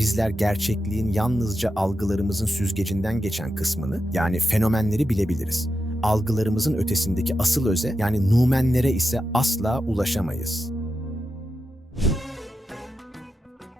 bizler gerçekliğin yalnızca algılarımızın süzgecinden geçen kısmını yani fenomenleri bilebiliriz. Algılarımızın ötesindeki asıl öze yani numenlere ise asla ulaşamayız.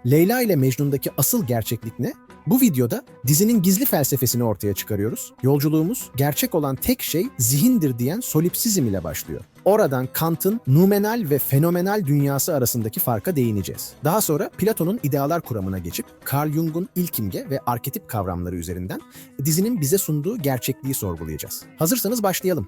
Leyla ile Mecnun'daki asıl gerçeklik ne? Bu videoda dizinin gizli felsefesini ortaya çıkarıyoruz. Yolculuğumuz gerçek olan tek şey zihindir diyen solipsizm ile başlıyor. Oradan Kant'ın numenal ve fenomenal dünyası arasındaki farka değineceğiz. Daha sonra Platon'un idealar kuramına geçip Carl Jung'un ilk imge ve arketip kavramları üzerinden dizinin bize sunduğu gerçekliği sorgulayacağız. Hazırsanız başlayalım.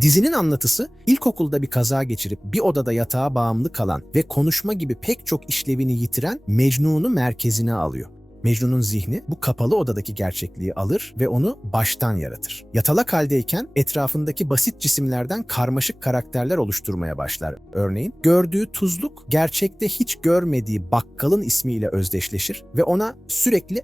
Dizinin anlatısı ilkokulda bir kaza geçirip bir odada yatağa bağımlı kalan ve konuşma gibi pek çok işlevini yitiren Mecnun'u merkezine alıyor. Mecnun'un zihni bu kapalı odadaki gerçekliği alır ve onu baştan yaratır. Yatalak haldeyken etrafındaki basit cisimlerden karmaşık karakterler oluşturmaya başlar. Örneğin gördüğü tuzluk gerçekte hiç görmediği bakkalın ismiyle özdeşleşir ve ona sürekli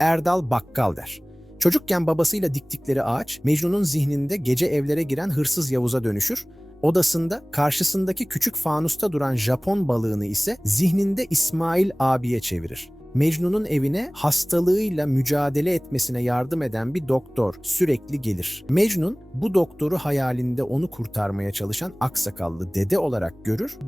Erdal Bakkal der. Çocukken babasıyla diktikleri ağaç, Mecnun'un zihninde gece evlere giren hırsız Yavuz'a dönüşür. Odasında karşısındaki küçük fanusta duran Japon balığını ise zihninde İsmail abiye çevirir. Mecnun'un evine hastalığıyla mücadele etmesine yardım eden bir doktor sürekli gelir. Mecnun bu doktoru hayalinde onu kurtarmaya çalışan aksakallı dede olarak görür.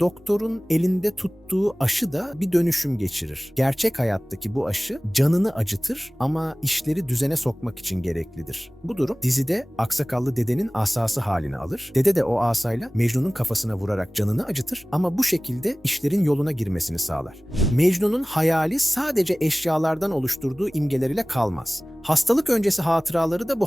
Doktorun elinde tuttuğu aşı da bir dönüşüm geçirir. Gerçek hayattaki bu aşı canını acıtır ama işleri düzene sokmak için gereklidir. Bu durum dizide aksakallı dedenin asası halini alır. Dede de o asayla Mecnun'un kafasına vurarak canını acıtır ama bu şekilde işlerin yoluna girmesini sağlar. Mecnun'un hayali sadece eşyalardan oluşturduğu imgeleriyle kalmaz. Hastalık öncesi hatıraları da bu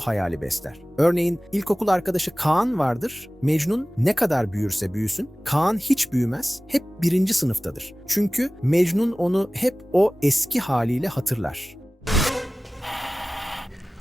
hayali besler. Örneğin ilkokul arkadaşı Kaan vardır. Mecnun ne kadar büyürse büyüsün, Kaan hiç büyümez, hep birinci sınıftadır. Çünkü Mecnun onu hep o eski haliyle hatırlar.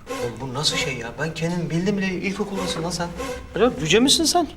Oğlum bu nasıl şey ya? Ben kendim bildim bile ilkokuldasın lan sen. Acaba cüce misin sen?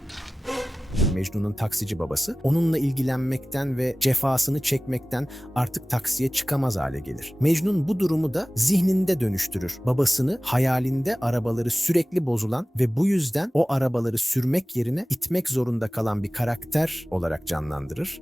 Mecnun'un taksici babası onunla ilgilenmekten ve cefasını çekmekten artık taksiye çıkamaz hale gelir. Mecnun bu durumu da zihninde dönüştürür. Babasını hayalinde arabaları sürekli bozulan ve bu yüzden o arabaları sürmek yerine itmek zorunda kalan bir karakter olarak canlandırır.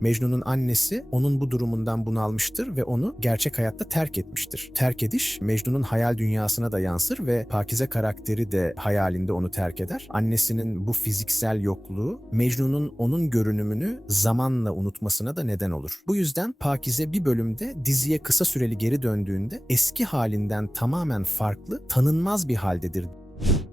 Mecnun'un annesi onun bu durumundan bunalmıştır ve onu gerçek hayatta terk etmiştir. Terk ediş Mecnun'un hayal dünyasına da yansır ve Pakize karakteri de hayalinde onu terk eder. Annesinin bu fiziksel yokluğu Mecnun'un onun görünümünü zamanla unutmasına da neden olur. Bu yüzden Pakize bir bölümde diziye kısa süreli geri döndüğünde eski halinden tamamen farklı, tanınmaz bir haldedir.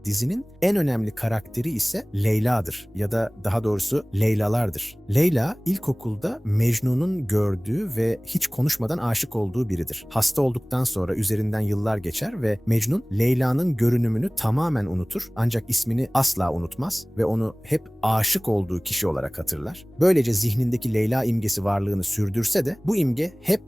Dizinin en önemli karakteri ise Leyla'dır ya da daha doğrusu Leylalardır. Leyla ilkokulda Mecnun'un gördüğü ve hiç konuşmadan aşık olduğu biridir. Hasta olduktan sonra üzerinden yıllar geçer ve Mecnun Leyla'nın görünümünü tamamen unutur ancak ismini asla unutmaz ve onu hep aşık olduğu kişi olarak hatırlar. Böylece zihnindeki Leyla imgesi varlığını sürdürse de bu imge hep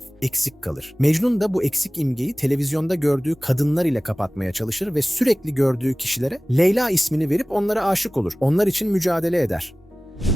eksik kalır. Mecnun da bu eksik imgeyi televizyonda gördüğü kadınlar ile kapatmaya çalışır ve sürekli gördüğü kişilere Leyla ismini verip onlara aşık olur. Onlar için mücadele eder.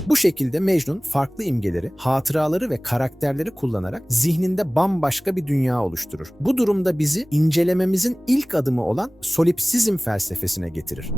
Bu şekilde Mecnun farklı imgeleri, hatıraları ve karakterleri kullanarak zihninde bambaşka bir dünya oluşturur. Bu durumda bizi incelememizin ilk adımı olan solipsizm felsefesine getirir.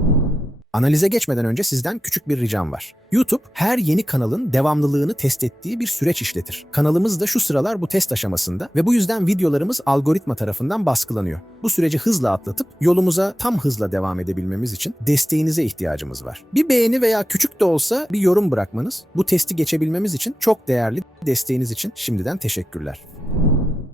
Analize geçmeden önce sizden küçük bir ricam var. YouTube her yeni kanalın devamlılığını test ettiği bir süreç işletir. Kanalımız da şu sıralar bu test aşamasında ve bu yüzden videolarımız algoritma tarafından baskılanıyor. Bu süreci hızla atlatıp yolumuza tam hızla devam edebilmemiz için desteğinize ihtiyacımız var. Bir beğeni veya küçük de olsa bir yorum bırakmanız bu testi geçebilmemiz için çok değerli. Desteğiniz için şimdiden teşekkürler.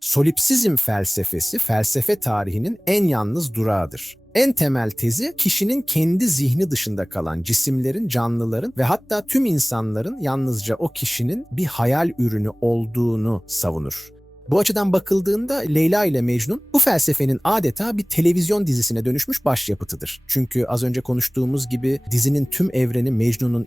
Solipsizm felsefesi felsefe tarihinin en yalnız durağıdır. En temel tezi kişinin kendi zihni dışında kalan cisimlerin, canlıların ve hatta tüm insanların yalnızca o kişinin bir hayal ürünü olduğunu savunur. Bu açıdan bakıldığında Leyla ile Mecnun bu felsefenin adeta bir televizyon dizisine dönüşmüş başyapıtıdır. Çünkü az önce konuştuğumuz gibi dizinin tüm evreni Mecnun'un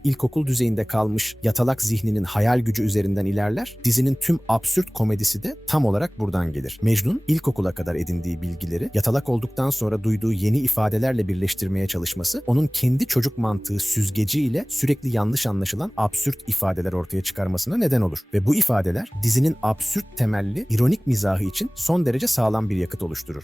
ilkokul düzeyinde kalmış yatalak zihninin hayal gücü üzerinden ilerler. Dizinin tüm absürt komedisi de tam olarak buradan gelir. Mecnun ilkokula kadar edindiği bilgileri yatalak olduktan sonra duyduğu yeni ifadelerle birleştirmeye çalışması onun kendi çocuk mantığı süzgeciyle sürekli yanlış anlaşılan absürt ifadeler ortaya çıkarmasına neden olur. Ve bu ifadeler dizinin absürt temelli ironik mizahı için son derece sağlam bir yakıt oluşturur.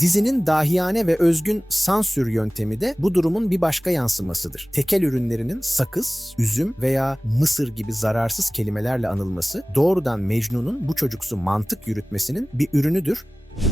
Dizinin dahiyane ve özgün sansür yöntemi de bu durumun bir başka yansımasıdır. Tekel ürünlerinin sakız, üzüm veya mısır gibi zararsız kelimelerle anılması doğrudan Mecnun'un bu çocuksu mantık yürütmesinin bir ürünüdür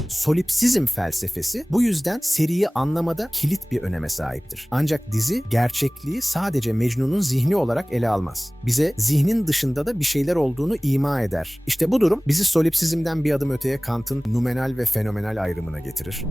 solipsizm felsefesi bu yüzden seriyi anlamada kilit bir öneme sahiptir. Ancak dizi gerçekliği sadece Mecnun'un zihni olarak ele almaz. Bize zihnin dışında da bir şeyler olduğunu ima eder. İşte bu durum bizi solipsizmden bir adım öteye Kant'ın numenal ve fenomenal ayrımına getirir.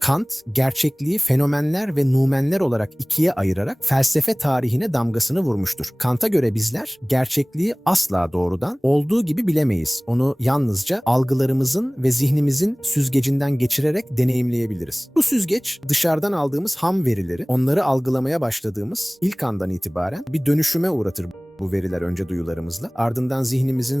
Kant, gerçekliği fenomenler ve numenler olarak ikiye ayırarak felsefe tarihine damgasını vurmuştur. Kant'a göre bizler gerçekliği asla doğrudan olduğu gibi bilemeyiz. Onu yalnızca algılarımızın ve zihnimizin süzgecinden geçirerek deneyimleyebiliriz. Bu süzgeç dışarıdan aldığımız ham verileri, onları algılamaya başladığımız ilk andan itibaren bir dönüşüme uğratır bu veriler önce duyularımızla. Ardından zihnimizin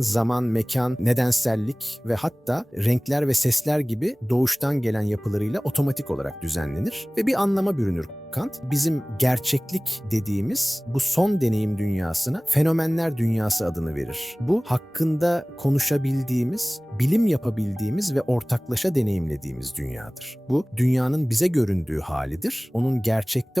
zaman, mekan, nedensellik ve hatta renkler ve sesler gibi doğuştan gelen yapılarıyla otomatik olarak düzenlenir ve bir anlama bürünür. Kant bizim gerçeklik dediğimiz bu son deneyim dünyasına fenomenler dünyası adını verir. Bu hakkında konuşabildiğimiz, bilim yapabildiğimiz ve ortaklaşa deneyimlediğimiz dünyadır. Bu dünyanın bize göründüğü halidir. Onun gerçekte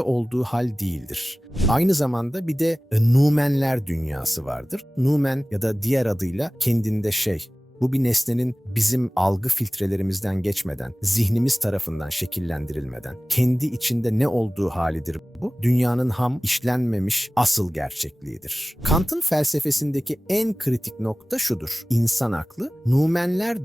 olduğu hal değildir. Aynı zamanda bir de e, numenler dünyası vardır. Numen ya da diğer adıyla kendinde şey, bu bir nesnenin bizim algı filtrelerimizden geçmeden, zihnimiz tarafından şekillendirilmeden, kendi içinde ne olduğu halidir bu. Dünyanın ham, işlenmemiş asıl gerçekliğidir. Kant'ın felsefesindeki en kritik nokta şudur. İnsan aklı, numenler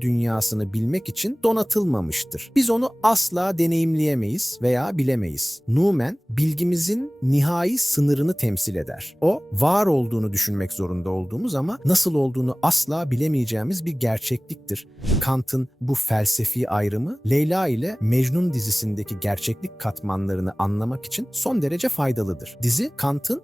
dünyasını bilmek için donatılmamıştır. Biz onu asla deneyimleyemeyiz veya bilemeyiz. Numen, bilgimizin nihai sınırını temsil eder. O, var olduğunu düşünmek zorunda olduğumuz ama nasıl olduğunu asla bilemeyeceğimiz bir gerçekliktir. Kant'ın bu felsefi ayrımı Leyla ile Mecnun dizisindeki gerçeklik katmanlarını anlamak için son derece faydalıdır. Dizi Kant'ın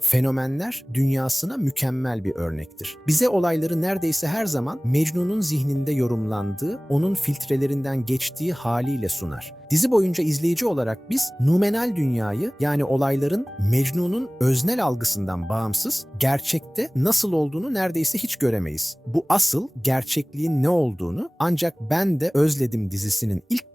fenomenler dünyasına mükemmel bir örnektir. Bize olayları neredeyse her zaman Mecnun'un zihninde yorumlandığı, onun filtrelerinden geçtiği haliyle sunar. Dizi boyunca izleyici olarak biz numenal dünyayı yani olayların Mecnun'un öznel algısından bağımsız gerçekte nasıl olduğunu neredeyse hiç göremeyiz. Bu asıl gerçekliğin ne olduğunu ancak Ben de Özledim dizisinin ilk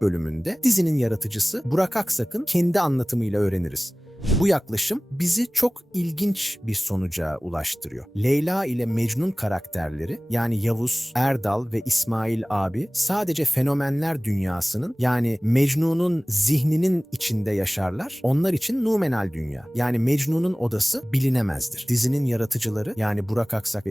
bölümünde dizinin yaratıcısı Burak Aksak'ın kendi anlatımıyla öğreniriz. Bu yaklaşım bizi çok ilginç bir sonuca ulaştırıyor. Leyla ile Mecnun karakterleri yani Yavuz, Erdal ve İsmail abi sadece fenomenler dünyasının yani Mecnun'un zihninin içinde yaşarlar. Onlar için numenal dünya yani Mecnun'un odası bilinemezdir. Dizinin yaratıcıları yani Burak Aksak ve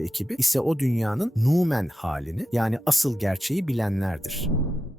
ekibi ise o dünyanın numen halini yani asıl gerçeği bilenlerdir.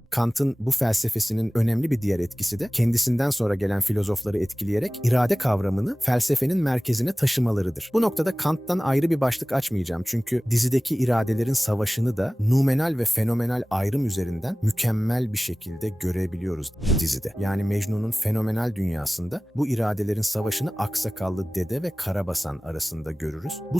Kant'ın bu felsefesinin önemli bir diğer etkisi de kendisinden sonra gelen filozofları etkileyerek irade kavramını felsefenin merkezine taşımalarıdır. Bu noktada Kant'tan ayrı bir başlık açmayacağım çünkü dizideki iradelerin savaşını da numenal ve fenomenal ayrım üzerinden mükemmel bir şekilde görebiliyoruz dizide. Yani Mecnun'un fenomenal dünyasında bu iradelerin savaşını aksakallı dede ve karabasan arasında görürüz. Bu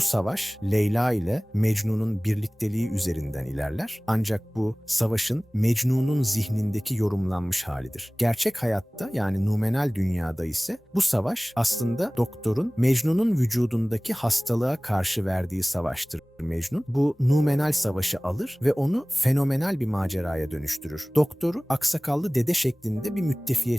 savaş Leyla ile Mecnun'un birlikteliği üzerinden ilerler. Ancak bu savaşın Mecnun'un zihnindeki yorumlanmış halidir. Gerçek hayatta yani numenal dünyada ise bu savaş aslında doktorun Mecnun'un vücudundaki hastalığa karşı verdiği savaştır. Mecnun bu numenal savaşı alır ve onu fenomenal bir maceraya dönüştürür. Doktoru aksakallı dede şeklinde bir müttefiye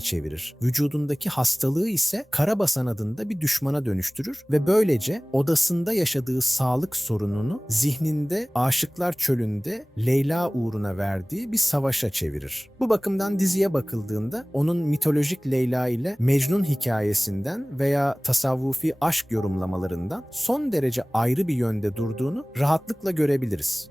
çevirir. Vücudundaki hastalığı ise Karabasan adında bir düşmana dönüştürür ve böylece odasında yaşadığı sağlık sorununu zihninde Aşıklar Çölü'nde Leyla uğruna verdiği bir savaşa çevirir. Bu bakımdan diziye bakıldığında onun mitolojik Leyla ile Mecnun hikayesinden veya tasavvufi aşk yorumlamalarından son derece ayrı bir yönde durduğunu rahatlıkla görebiliriz.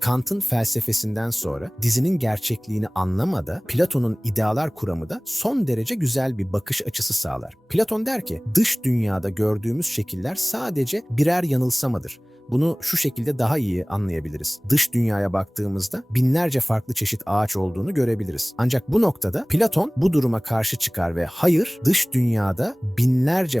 Kant'ın felsefesinden sonra dizinin gerçekliğini anlamada Platon'un idealar kuramı da son derece güzel bir bakış açısı sağlar. Platon der ki dış dünyada gördüğümüz şekiller sadece birer yanılsamadır. Bunu şu şekilde daha iyi anlayabiliriz. Dış dünyaya baktığımızda binlerce farklı çeşit ağaç olduğunu görebiliriz. Ancak bu noktada Platon bu duruma karşı çıkar ve hayır dış dünyada binlerce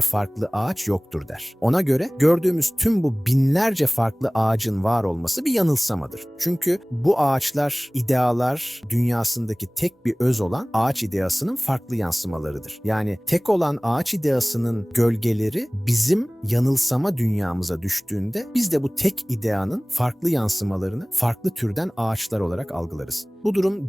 farklı ağaç yoktur der. Ona göre gördüğümüz tüm bu binlerce farklı ağacın var olması bir yanılsamadır. Çünkü bu ağaçlar idealar dünyasındaki tek bir öz olan ağaç ideasının farklı yansımalarıdır. Yani tek olan ağaç ideasının gölgeleri bizim yanılsama dünyamıza düştüğünde biz de bu tek ideanın farklı yansımalarını farklı türden ağaçlar olarak algılarız. Bu durum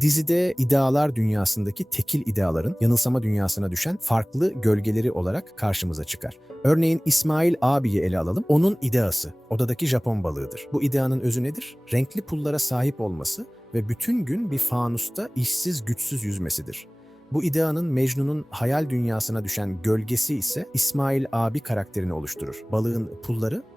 dizide idealar dünyasındaki tekil ideaların yanılsama dünyasına düşen farklı gölgeleri olarak karşımıza çıkar. Örneğin İsmail abiyi ele alalım. Onun ideası odadaki Japon balığıdır. Bu ideanın özü nedir? Renkli pullara sahip olması ve bütün gün bir fanusta işsiz güçsüz yüzmesidir. Bu ideanın Mecnun'un hayal dünyasına düşen gölgesi ise İsmail abi karakterini oluşturur. Balığın pulları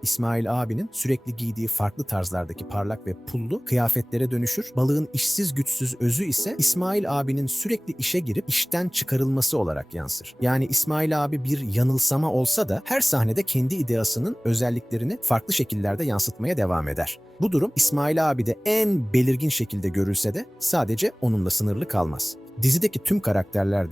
İsmail abinin sürekli giydiği farklı tarzlardaki parlak ve pullu kıyafetlere dönüşür. Balığın işsiz güçsüz özü ise İsmail abinin sürekli işe girip işten çıkarılması olarak yansır. Yani İsmail abi bir yanılsama olsa da her sahnede kendi ideasının özelliklerini farklı şekillerde yansıtmaya devam eder. Bu durum İsmail abi de en belirgin şekilde görülse de sadece onunla sınırlı kalmaz. Dizideki tüm karakterler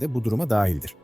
de bu duruma dahildir.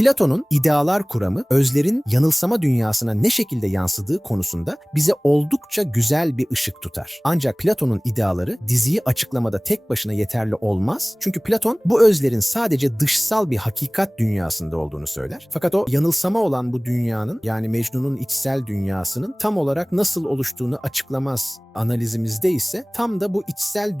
Platon'un idealar kuramı özlerin yanılsama dünyasına ne şekilde yansıdığı konusunda bize oldukça güzel bir ışık tutar. Ancak Platon'un ideaları diziyi açıklamada tek başına yeterli olmaz. Çünkü Platon bu özlerin sadece dışsal bir hakikat dünyasında olduğunu söyler. Fakat o yanılsama olan bu dünyanın yani Mecnun'un içsel dünyasının tam olarak nasıl oluştuğunu açıklamaz. Analizimizde ise tam da bu içsel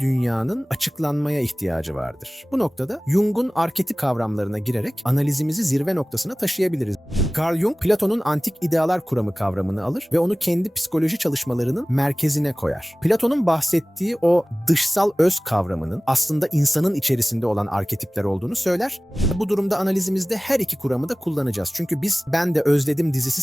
dünyanın açıklanmaya ihtiyacı vardır. Bu noktada Jung'un arketip kavramlarına girerek analizimizi zirve noktasına taşıyabiliriz. Carl Jung, Platon'un antik idealar kuramı kavramını alır ve onu kendi psikoloji çalışmalarının merkezine koyar. Platon'un bahsettiği o dışsal öz kavramının aslında insanın içerisinde olan arketipler olduğunu söyler. Bu durumda analizimizde her iki kuramı da kullanacağız. Çünkü biz Ben de Özledim dizisi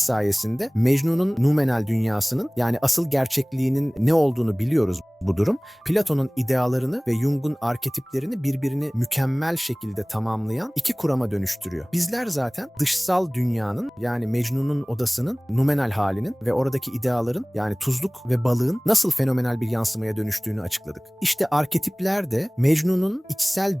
sayesinde Mecnun'un numenal dünyasının yani asıl gerçekliğinin ne olduğunu biliyoruz bu durum. Platon'un idealarını ve Jung'un arketiplerini birbirini mükemmel şekilde tamamlayan iki kurama dönüştürüyor. Bizler zaten dışsal dünyanın yani Mecnun'un odasının numenal halinin ve oradaki ideaların yani tuzluk ve balığın nasıl fenomenal bir yansımaya dönüştüğünü açıkladık. İşte arketipler de Mecnun'un içsel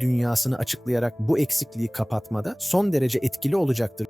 dünyasını açıklayarak bu eksikliği kapatmada son derece etkili olacaktır.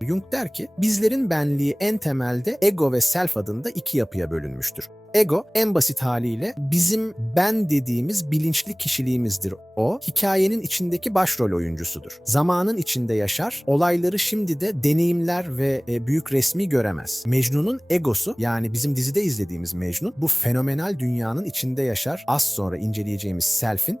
Jung der ki, bizlerin benliği en temelde ego ve self adında iki yapıya bölünmüştür. Ego en basit haliyle bizim ben dediğimiz bilinçli kişiliğimizdir. O hikayenin içindeki başrol oyuncusudur. Zamanın içinde yaşar, olayları şimdi de deneyimler ve e, büyük resmi göremez. Mecnun'un egosu yani bizim dizide izlediğimiz Mecnun bu fenomenal dünyanın içinde yaşar. Az sonra inceleyeceğimiz self'in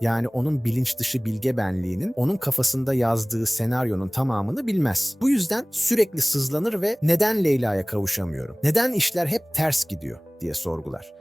yani onun bilinç dışı bilge benliğinin onun kafasında yazdığı senaryonun tamamını bilmez. Bu yüzden sürekli sızlanır ve neden Leyla'ya kavuşamıyorum? Neden işler hep ters gidiyor? Diye sorgular.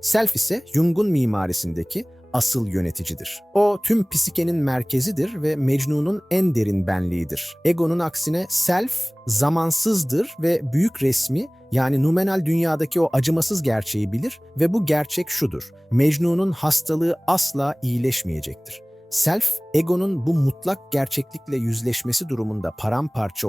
Self ise Jung'un mimarisindeki asıl yöneticidir. O tüm psikenin merkezidir ve Mecnun'un en derin benliğidir. Ego'nun aksine self zamansızdır ve büyük resmi yani numenal dünyadaki o acımasız gerçeği bilir ve bu gerçek şudur. Mecnun'un hastalığı asla iyileşmeyecektir. Self, egonun bu mutlak gerçeklikle yüzleşmesi durumunda paramparça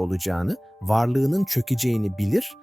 olacağını, varlığının çökeceğini bilir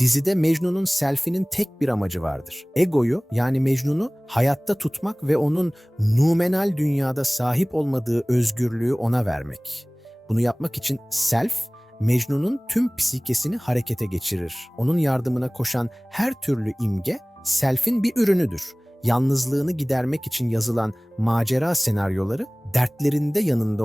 Dizide Mecnun'un selfinin tek bir amacı vardır. Egoyu yani Mecnun'u hayatta tutmak ve onun numenal dünyada sahip olmadığı özgürlüğü ona vermek. Bunu yapmak için self, Mecnun'un tüm psikesini harekete geçirir. Onun yardımına koşan her türlü imge selfin bir ürünüdür. Yalnızlığını gidermek için yazılan macera senaryoları, dertlerinde yanında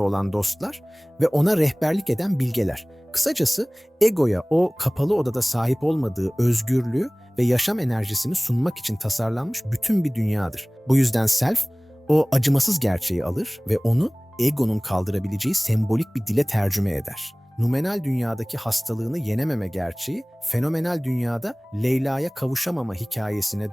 olan dostlar ve ona rehberlik eden bilgeler. Kısacası egoya o kapalı odada sahip olmadığı özgürlüğü ve yaşam enerjisini sunmak için tasarlanmış bütün bir dünyadır. Bu yüzden self o acımasız gerçeği alır ve onu egonun kaldırabileceği sembolik bir dile tercüme eder. Numenal dünyadaki hastalığını yenememe gerçeği, fenomenal dünyada Leyla'ya kavuşamama hikayesine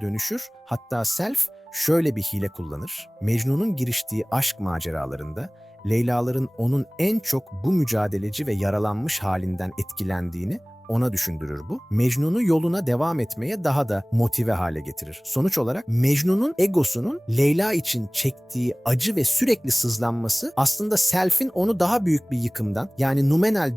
dönüşür. Hatta self şöyle bir hile kullanır. Mecnun'un giriştiği aşk maceralarında Leyla'ların onun en çok bu mücadeleci ve yaralanmış halinden etkilendiğini ona düşündürür bu. Mecnun'u yoluna devam etmeye daha da motive hale getirir. Sonuç olarak Mecnun'un egosunun Leyla için çektiği acı ve sürekli sızlanması aslında Self'in onu daha büyük bir yıkımdan yani numenal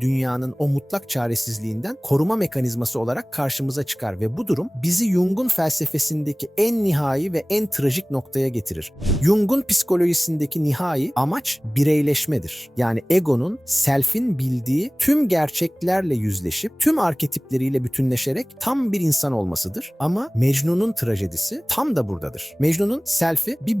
dünyanın o mutlak çaresizliğinden koruma mekanizması olarak karşımıza çıkar ve bu durum bizi Jung'un felsefesindeki en nihai ve en trajik noktaya getirir. Jung'un psikolojisindeki nihai amaç bireyleşmedir. Yani egonun Self'in bildiği tüm gerçeklerle yüzleşip arketipleriyle bütünleşerek tam bir insan olmasıdır. Ama Mecnun'un trajedisi tam da buradadır. Mecnun'un self'i bir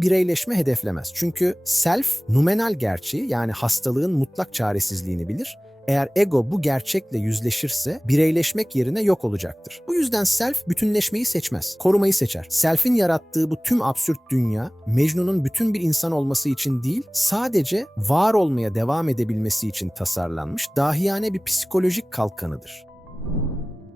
bireyleşme hedeflemez. Çünkü self numenal gerçeği yani hastalığın mutlak çaresizliğini bilir. Eğer ego bu gerçekle yüzleşirse bireyleşmek yerine yok olacaktır. Bu yüzden self bütünleşmeyi seçmez, korumayı seçer. Self'in yarattığı bu tüm absürt dünya Mecnun'un bütün bir insan olması için değil, sadece var olmaya devam edebilmesi için tasarlanmış dahiyane bir psikolojik kalkanıdır.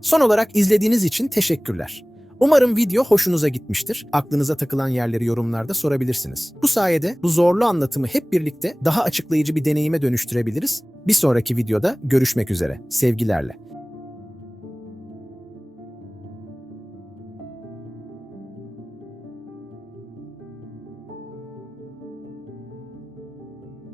Son olarak izlediğiniz için teşekkürler. Umarım video hoşunuza gitmiştir. Aklınıza takılan yerleri yorumlarda sorabilirsiniz. Bu sayede bu zorlu anlatımı hep birlikte daha açıklayıcı bir deneyime dönüştürebiliriz. Bir sonraki videoda görüşmek üzere. Sevgilerle.